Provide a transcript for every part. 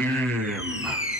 him.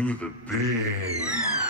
To the big